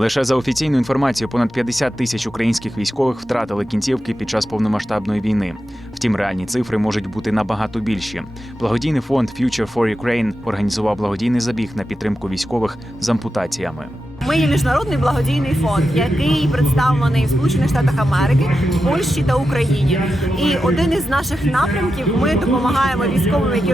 Лише за офіційну інформацію понад 50 тисяч українських військових втратили кінцівки під час повномасштабної війни. Втім, реальні цифри можуть бути набагато більші. Благодійний фонд Future for Ukraine організував благодійний забіг на підтримку військових з ампутаціями. Ми є міжнародний благодійний фонд, який представлений в Сполучених Штатах Америки, Польщі та Україні. І один із наших напрямків ми допомагаємо військовим, які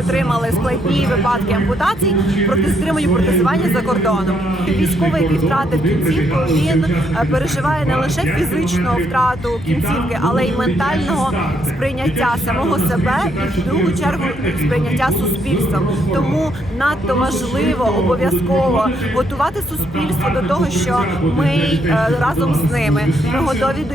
отримали складні випадки ампутацій, проти стриманню протезування за кордоном. Військовий, який втратив кінцівку, він е, переживає не лише фізичну втрату кінцівки, але й ментального сприйняття самого себе і в другу чергу сприйняття суспільством. Тому надто важливо обов'язково готувати суспільство до того, що ми е, разом з ними ми готові до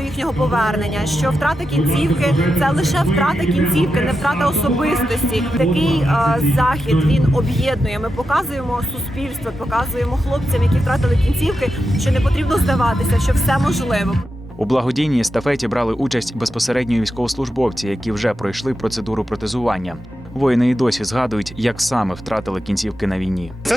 їхнього повернення. Що втрата кінцівки це лише втрата кінцівки, не втрата особистості. Такий е, захід він об'єднує. Ми показуємо суспільству, показуємо хлопцям, які втратили кінцівки, що не потрібно здаватися, що все можливо. У благодійній естафеті брали участь безпосередньо військовослужбовці, які вже пройшли процедуру протезування. Воїни і досі згадують, як саме втратили кінцівки на війні. Це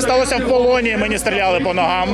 сталося в полоні. Мені стріляли по ногам.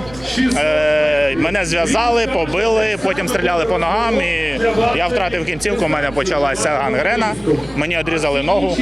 Е, мене зв'язали, побили, потім стріляли по ногам. І я втратив кінцівку. У мене почалася гангрена. Мені відрізали ногу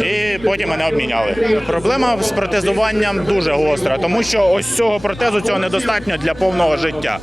і потім мене обміняли. Проблема з протезуванням дуже гостра, тому що ось цього протезу цього недостатньо для повного життя.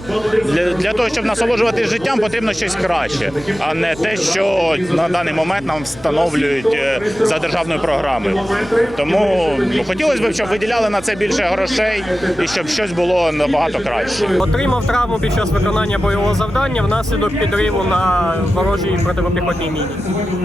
Для, для того, щоб насолоджуватися життям, потрібно щось краще, а не те, що на даний момент нам встановлюють е, за державною програмою. Тому ну, хотілося б, щоб виділяли на це більше грошей і щоб щось було набагато краще. Отримав травму під час виконання бойового завдання внаслідок підриву на ворожій протипіхотній міні.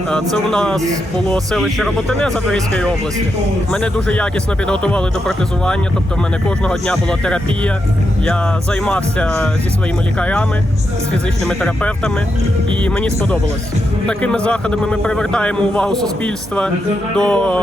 Е, Це у нас було селище Роботине Запорізької області. Мене дуже якісно підготували до протезування, тобто в мене кожного дня була терапія. Я займався зі своїми лікарями, з фізичними терапевтами, і мені сподобалось. Такими заходами ми привертаємо увагу суспільства до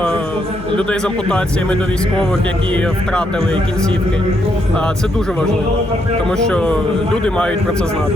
людей з ампутаціями, до військових, які втратили кінцівки. Це дуже важливо, тому що люди мають про це знати.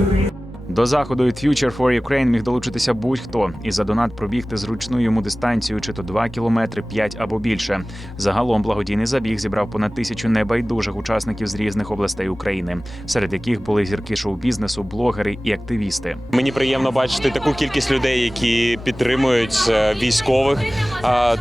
До заходу від Future for Ukraine міг долучитися будь-хто і за донат пробігти зручну йому дистанцію, чи то 2 кілометри, 5 або більше. Загалом благодійний забіг зібрав понад тисячу небайдужих учасників з різних областей України, серед яких були зірки шоу-бізнесу, блогери і активісти. Мені приємно бачити таку кількість людей, які підтримують е, військових,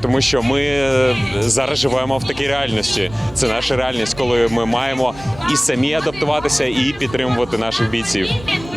тому що ми е, зараз живемо в такій реальності. Це наша реальність, коли ми маємо і самі адаптуватися, і підтримувати наших бійців.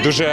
Дуже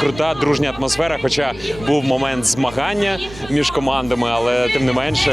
крута дружня атмосфера, хоча був момент змагання між командами, але тим не менше,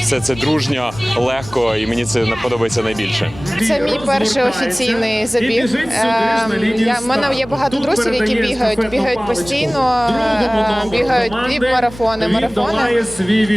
все це дружньо, легко, і мені це подобається найбільше. Це мій перший офіційний забіг. Ем, Я, мене є багато друзів, які бігають, бігають постійно, е, бігають півмарафони, марафони.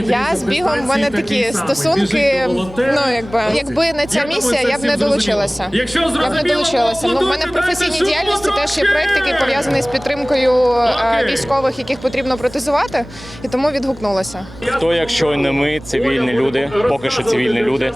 Я з бігом в мене такі стосунки. Ну якби якби не ця місія, я б не долучилася. Я б не долучилася. Ну, в мене в професійній діяльності теж є проект, який пов'язаний з підтримкою е, військових, яких потрібно протезувати, і тому відгукнулася. Хто, якщо не ми, цивільні люди, поки що цивільні люди,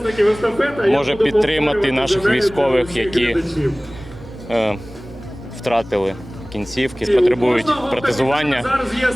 може підтримати наших військових, які е, втратили кінцівки, потребують протезування.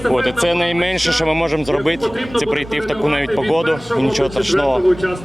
От, і це найменше, що ми можемо зробити, це прийти в таку навіть погоду, і нічого страшного,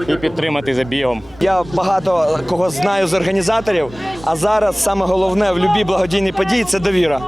і підтримати забігом. Я багато кого знаю з організаторів, а зараз саме головне в будь-якій благодійній події це довіра.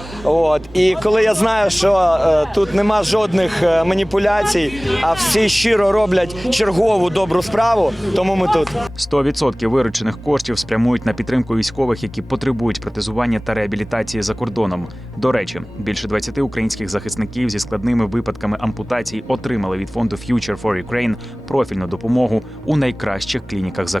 От і коли я знаю, що е, тут нема жодних е, маніпуляцій, а всі щиро роблять чергову добру справу, тому ми тут. 100% виручених коштів спрямують на підтримку військових, які потребують протезування та реабілітації за кордоном. До речі, більше 20 українських захисників зі складними випадками ампутацій отримали від фонду Future for Ukraine профільну допомогу у найкращих клініках за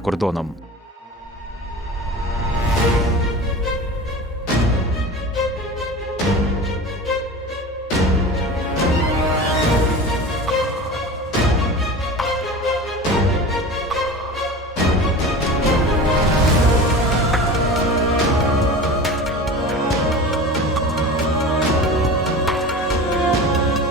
кордоном.